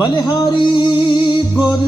ਬਲਿਹਾਰੀ ਗੁਰ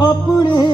ਆਪਣੇ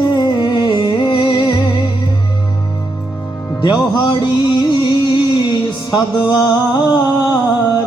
ਦਿਉਹਾੜੀ ਸਦਵਾਰ।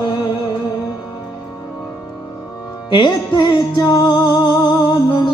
ਇਹ ਤੇ ਚਾਨਣ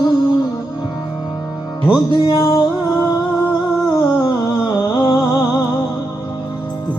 ਹੁੰਦਿਆਂ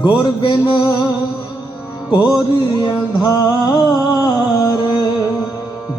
ਗੁਰ ਬਿਨ ਕੋਰ ਅੰਧਾਰ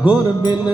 ਗੁਰ ਬਿਨ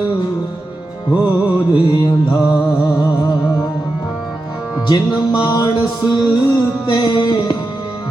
ਹੋਰ ਅੰਧਾ। ਜਿਨ ਮਾਨਸ ਤੇ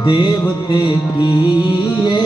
ਦੇਵਤੇ ਕੀਏ,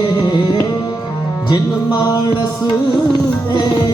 ਜਿਨ ਮਾਨਸ ਤੇ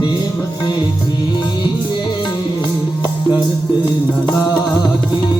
ਦੇਵਤੇ ਏ ਕਰਤ ਨਾ ਲਾਗੀ।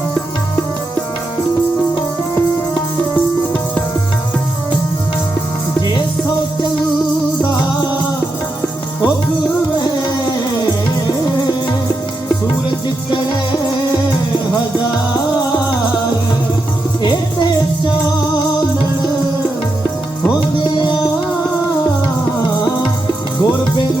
ਗੁਰ ਬਿਨ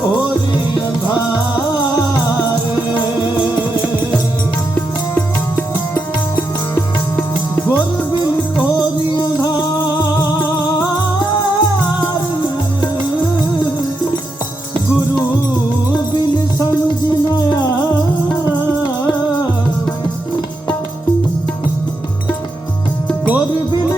ਹੋਰੀ ਅੰਧਾਰ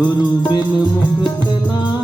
गुरु बिन मुक्त ना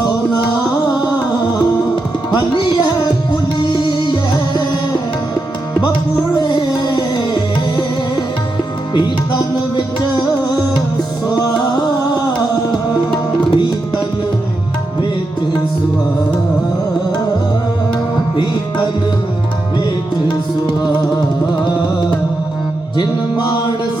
ਜਿਨ ਮਾਨਸ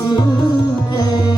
ਤੇ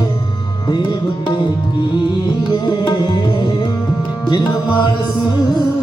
ਦੇਵਤੇ ਕੀਏ ਜਿਨ ਮਾਨਸ ਤੇ ਦੇਵਤੇ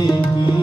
কি